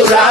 উড়া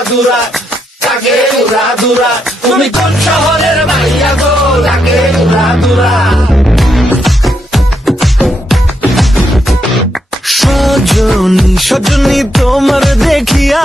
সজনী সজনী তোমার দেখিয়া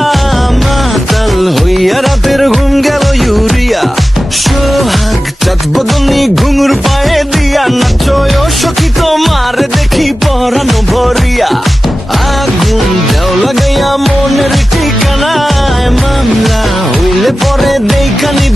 মাতাল হইয়া রাতের ঘুম গেল ইউরিয়া। সোহাগ, চাঁদ ঘুঙুর পায়ে দিয়া নাচয় সখী তোমার দেখি পরানো ভরিয়া।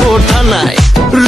দেখানি থানায়।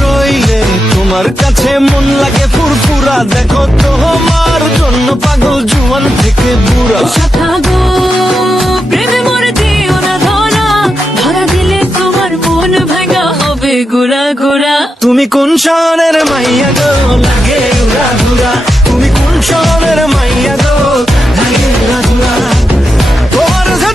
রইলে তোমার কাছে মন লাগে ফুরফুরা। দেখো তোমার জন্য পাগল জুয়ান থেকে বুড়া। প্রেমে মরে দিও না ধরা। ধরা দিলে তোমার মন ভাঙা হবে গুড়া গুড়া। তুমি কোন শহরের মাইয়া গো? লাগে উড়া ধুরা।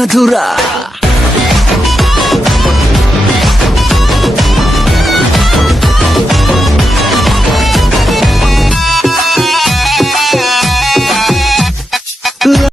ধুরা ধুরা